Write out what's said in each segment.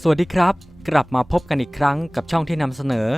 สวัสดีครับ กลับมาพบกันอีกครั้งกับช่องที่นำเสนอ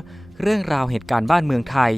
เรื่องราวเหตุการณ์บ้านเมืองไทย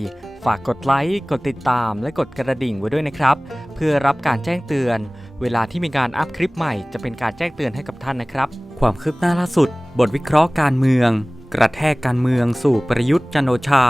ฝากกดไลค์กดติดตาม และกดกระดิ่งไว้ด้วยนะครับ เพื่อรับการแจ้งเตือน เวลาที่มีการอัพคลิปใหม่จะเป็นการแจ้งเตือนให้กับท่านนะครับ ความคืบหน้าล่าสุด บทวิเคราะห์การเมือง กระแทกการเมืองสู่ประยุทธ์จันโอชา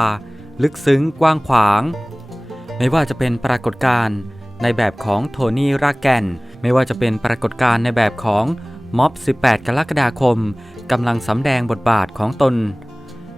ลึกซึ้งกว้างขวาง ไม่ว่าจะเป็นปรากฏการณ์ในแบบของโทนี่รากแกนไม่ว่าจะเป็นปรากฏการณ์ในแบบของม็อบ 18 กรกฎาคม กำลังสำแดงบทบาทของตน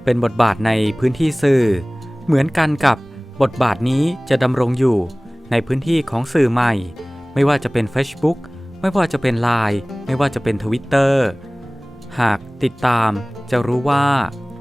เป็นบทบาทในพื้นที่สื่อ เหมือนกันกับบทบาทนี้จะดำรงอยู่ในพื้นที่ของสื่อใหม่ ไม่ว่าจะเป็น Facebook ไม่ว่าจะเป็น Line ไม่ว่าจะเป็น Twitter หากติดตามจะรู้ว่า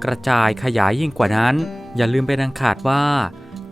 กระจายขยายยิ่งกว่านั้น อย่าลืมไปดังขาดว่า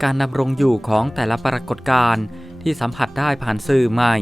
การดำรงอยู่ของแต่ละปรากฏการณ์ที่สัมผัสได้ผ่านสื่อใหม่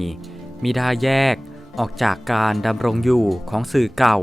มีได้แยกออกจากการดำรงอยู่ของสื่อเก่า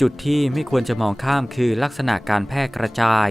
จุดที่ไม่ควรจะมองข้ามคือลักษณะการแพร่กระจาย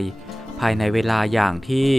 ภายในเวลาอย่างที่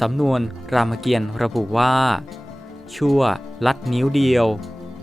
สำนวนรามเกียรติ์ระบุว่า ชั่วลัดนิ้วเดียว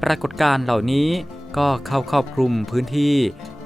ปรากฏการเหล่านี้ก็เข้าครอบคลุมพื้นที่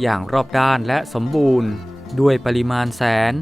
อย่างรอบด้านและสมบูรณ์ ด้วยปริมาณแสน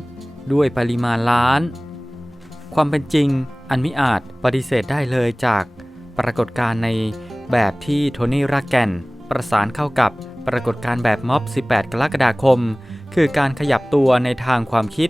ด้วยปริมาณล้าน ความเป็นจริงอันมิอาจปฏิเสธได้เลยจากปรากฏการณ์ในแบบที่โทนี่รากแกนประสานเข้ากับ ปรากฏการ์แบบม็อบ 18 กรกฎาคม คือการขยับตัวในทางความคิด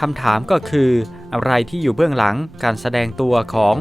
คำถามก็คือ อะไรที่อยู่เบื้องหลังการแสดงตัวของ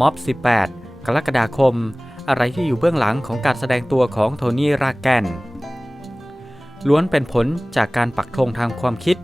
ม็อบ 18 กรกฎาคม อะไรที่อยู่เบื้องหลังของการแสดงตัวของโทนี่รากแกนล้วนเป็นผลจากการปักธงทางความคิด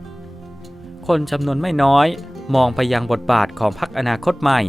คนจำนวนไม่น้อยมองไปยังบทบาทของพรรคอนาคตใหม่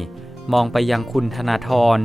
มองไปยังคุณธนาธร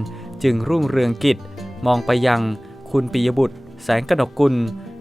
จึงรุ่งเรืองกิจ มองไปยังคุณปิยบุตร แสงกนกกุล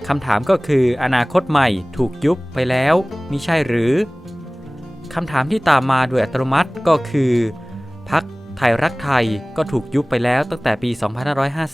คำถามก็คืออนาคตใหม่ถูกยุบไปแล้วมิใช่หรือคำถามที่ตามมาโดยอัตโนมัติก็คือพักไทยรักไทยก็ถูกยุบไปแล้วตั้งแต่ปี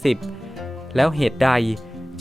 2550 แล้วเหตุใด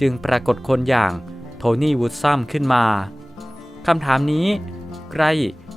จึงปรากฏคนอย่างโทนี่วูดซัมขึ้นมาคำถามนี้ใกล้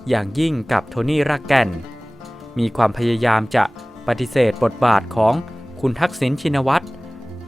อย่างยิ่งกับโทนี่รากแกนมีความพยายามจะปฏิเสธบทบาทของคุณทักษิณชินวัตร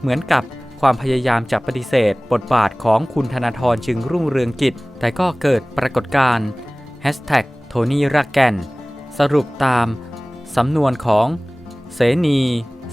เหมือนกับ ความพยายามจะปฏิเสธ บทบาทของคุณธนาธรจึงรุ่งเรืองกิจ แต่ก็เกิดปรากฏการณ์โทนี่รากแกนสรุปตามสำนวนของเสนี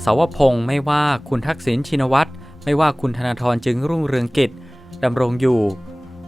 สาวพงศ์ไม่ว่าคุณทักษิณชินวัตรไม่ว่าคุณธนาธรจึงรุ่งเรืองกิจดำรงอยู่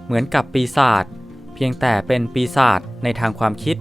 เหมือนกับปีศาจเพียงแต่เป็นปีศาจในทางความคิด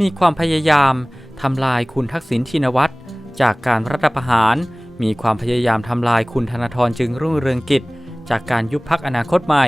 มีความพยายามทำลายคุณทักษิณชินวัตรจากการรัฐประหาร มีความพยายามทำลายคุณธนาธรจึงรุ่งเรืองกิจ จากการยุบพักอนาคตใหม่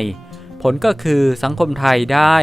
ผลก็คือสังคมไทยได้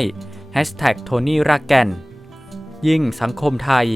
Hashtag โทนี่รากแกนยิ่งสังคมไทย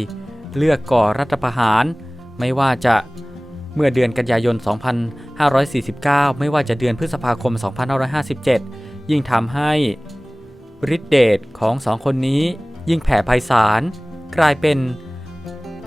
เลือกก่อรัฐประหาร ไม่ว่าจะเมื่อเดือนกันยายน 2549 ไม่ว่าจะเดือนพฤษภาคม 2557 ยิ่งทำให้ฤทธิเดชของสองคนนี้ยิ่งแผ่ไพศาลกลายเป็น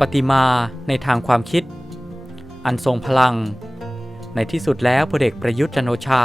ปฏิมาในทางความคิด อันทรงพลัง ในที่สุดแล้วพลเอกประยุทธ์จันโอชา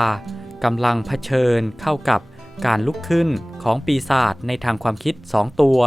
กำลังเผชิญเข้ากับการลุกขึ้นของปีศาจในทางความคิด 2 ตัว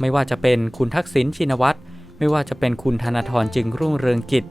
ไม่ว่าจะเป็นคุณทักษิณชินวัตรไม่ว่าจะเป็นคุณธนาธรจึงรุ่งเรืองกิจ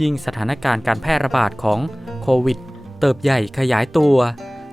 ยิ่งสถานการณ์การแพร่ระบาดของโควิด เติบใหญ่ขยายตัว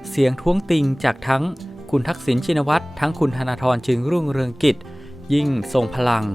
เสียงท้วงติงจากทั้งคุณทักษิณชินวัตรทั้งคุณธนาธรจึงรุ่งเรืองกิจ ยิ่งทรงพลัง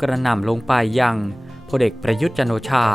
กระหน่ำลงไปยัง พลเอกประยุทธ์จันโอชา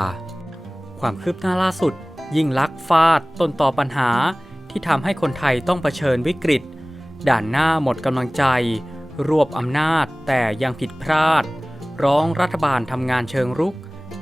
ความคืบหน้าล่าสุด ยิ่งลักษณ์ฟาดต้นต่อปัญหาที่ทำให้คนไทยต้องเผชิญวิกฤต ด่านหน้าหมดกำลังใจ รวบอำนาจแต่ยังผิดพลาด ร้องรัฐบาลทำงานเชิงรุก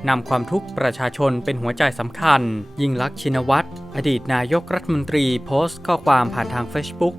นำความทุกข์ประชาชนเป็นหัวใจสำคัญ ยิ่งลักษณ์ชินวัตรอดีตนายกรัฐมนตรีโพสต์ข้อความผ่านทาง Facebook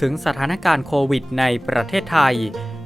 ถึงสถานการณ์โควิดในประเทศไทย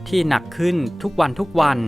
ที่หนักขึ้นทุกวันทุกวัน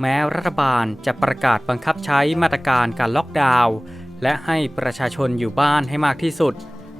แม้รัฐบาลจะประกาศบังคับใช้มาตรการการล็อกดาวน์และให้ประชาชนอยู่บ้านให้มากที่สุด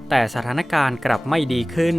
แต่สถานการณ์กลับไม่ดีขึ้น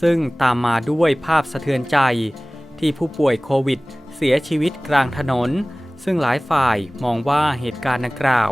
ซึ่งตามมาด้วยภาพสะเทือนใจ ที่ผู้ป่วยโควิด เสียชีวิตกลางถนน ซึ่งหลายฝ่ายมองว่าเหตุการณ์ดังกล่าว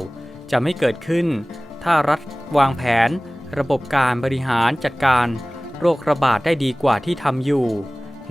จะไม่เกิดขึ้น ถ้ารัฐวางแผน ระบบการบริหารจัดการโรคระบาดได้ดีกว่าที่ทำอยู่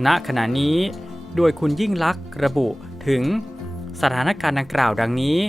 ณขณะนี้ โดยคุณยิ่งลักษณ์ระบุ ถึงสถานการณ์ดังกล่าวดังนี้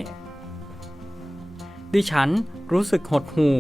ดิฉันรู้สึกหดหู่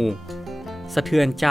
สะเทือนใจ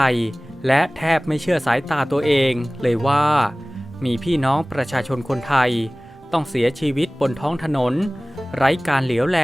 และแทบไม่เชื่อสายตาตัวเองเลยว่า มีพี่น้องประชาชนคนไทย ต้องเสียชีวิตบนท้องถนน ไร้การเหลียวแล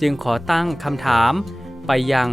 จึงขอตั้งคำถามไปยัง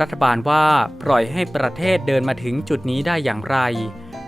รัฐบาลว่าปล่อยให้ประเทศเดินมาถึงจุดนี้ได้อย่างไร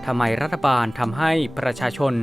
ทำไมรัฐบาลทำให้ประชาชน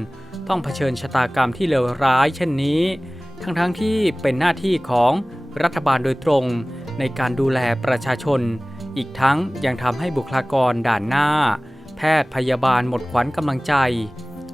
ต้องเผชิญชะตากรรมที่เลวร้าย เช่นนี้ ทั้งๆทที่เป็นหน้าที่ของรัฐบาลโดยตรงในการดูแลประชาชน อีกทั้งยังทำให้บุคลากรด่านหน้า แพทย์พยาบาลหมดขวัญกำลังใจ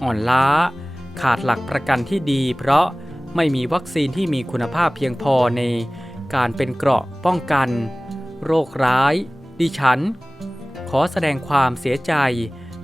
อ่อนล้า ขาดหลักประกันที่ดี เพราะไม่มีวัคซีนที่มีคุณภาพเพียงพอในการเป็นเกราะป้องกัน โรคร้าย ดิฉัน ขอแสดงความเสียใจ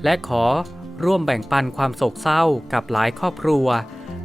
และขอ ร่วมแบ่งปันความโศกเศร้ากับหลายครอบครัว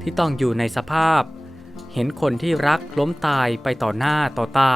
ที่ต้องอยู่ในสภาพ เห็นคนที่รักล้มตายไปต่อหน้าต่อตา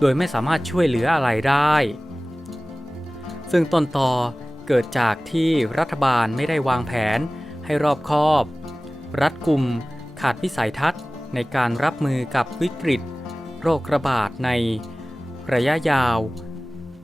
โดยไม่สามารถช่วยเหลืออะไรได้ ซึ่งต้นตอเกิดจากที่รัฐบาลไม่ได้วางแผนให้รอบคอบ รัดกุมขาดวิสัยทัศน์ในการรับมือกับวิกฤต โรคระบาดในระยะยาว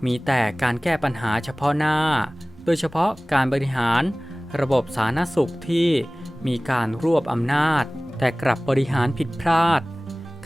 มีแต่การแก้ปัญหาเฉพาะหน้า โดยเฉพาะการบริหารระบบสาธารณสุขที่มีการรวบอำนาจ แต่กลับบริหารผิดพลาด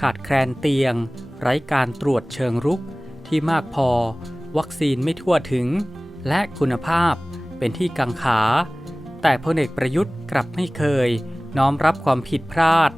ขาดแคลนเตียง ไร้การตรวจเชิงรุกที่มากพอ วัคซีนไม่ทั่วถึง และคุณภาพเป็นที่กังขา แต่พลเอกประยุทธ์กลับไม่เคย น้อมรับความผิดพลาด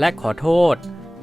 และขอโทษ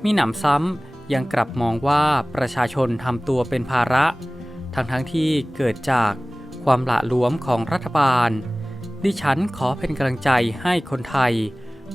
มิหนำซ้ำยังกลับมองว่าประชาชนทำตัวเป็นภาระ ทั้งทั้งที่เกิดจาก ความหละหลวมของรัฐบาล ดิฉันขอเป็นกำลังใจให้คนไทย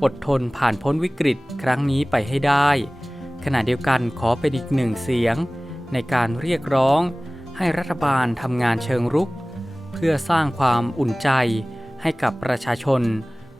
อดทนผ่านพ้นวิกฤตครั้งนี้ไปให้ได้ ขณะเดียวกันขอเป็นอีกหนึ่งเสียง ในการเรียกร้อง ให้รัฐบาลทำงานเชิงรุก เพื่อสร้างความอุ่นใจให้กับประชาชน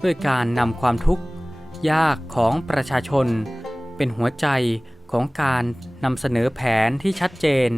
ด้วยการนำความทุกข์ ยากของประชาชน เป็นหัวใจของการนำเสนอแผนที่ชัดเจน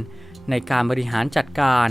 ในการบริหารจัดการ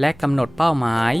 และกำหนดเป้าหมาย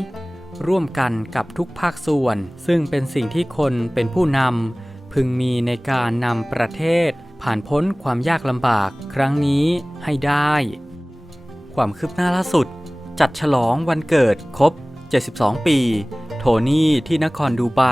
ร่วมกันกับทุกภาคส่วน ซึ่งเป็นสิ่งที่คนเป็นผู้นำพึงมีในการนำประเทศ ผ่านพ้นความยากลำบากครั้งนี้ให้ได้ ความคืบหน้าล่าสุด จัดฉลองวันเกิดครบ 72 ปี โทนี่ที่นครดูไบ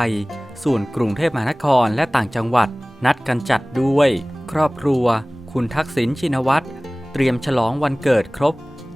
ส่วนกรุงเทพมหานครและต่างจังหวัด นัดกันจัดด้วย ครอบครัว คุณทักษิณชินวัตรเตรียมฉลองวันเกิดครบ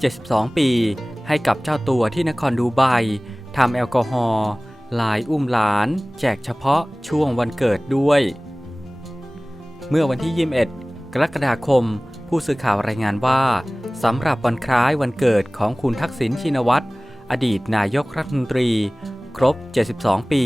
72 ปี ให้กับเจ้าตัวที่นครดูไบทำแอลกอฮอล์ลายอุ้มหลาน แจกเฉพาะช่วงวันเกิดด้วย เมื่อวันที่ 21 กรกฎาคม ผู้สื่อข่าวรายงานว่าสำหรับวันคล้ายวันเกิดของคุณทักษิณชินวัตรอดีตนายกรัฐมนตรี ครบ 72 ปี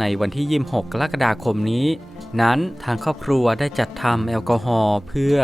ในวันที่ 26 กรกฎาคมนี้ นั้นทางครอบครัวได้จัดทำแอลกอฮอล์เพื่อ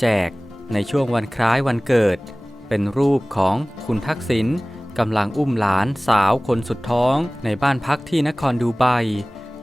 แจกในช่วงวันคล้ายวันเกิด เป็นรูปของคุณทักษิณกำลังอุ้มหลานสาวคนสุดท้องในบ้านพักที่นครดูไบ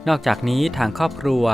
นอกจากนี้ทางครอบครัว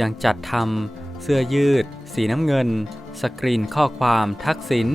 ยังจัดทำเสื้อยืด สีน้ำเงิน สกรีนข้อความทักษิณ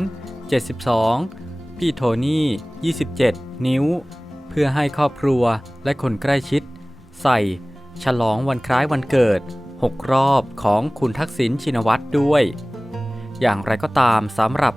72 พี่โทนี่ 27 นิ้ว เพื่อให้ครอบครัวและคนใกล้ชิด ใส่ ฉลองวันคล้ายวันเกิด 6 รอบของคุณทักษิณชินวัตรด้วย อย่างไรก็ตามสำหรับ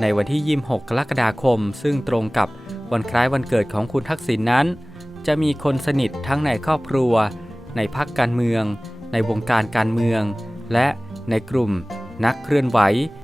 ในวันที่ 26 กรกฎาคม ซึ่งตรงกับวันคล้ายวันเกิดของคุณทักษิณนนั้น จะมีคนสนิททั้งในครอบครัว ในพักการเมือง ในวงการการเมือง และในกลุ่มนักเคลื่อนไหว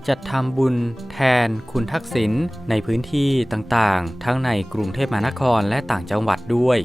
จะทำบุญแทนคุณทักษิณในพื้นที่ต่างๆ ทั้งในกรุงเทพมหานครและต่างจังหวัดด้วย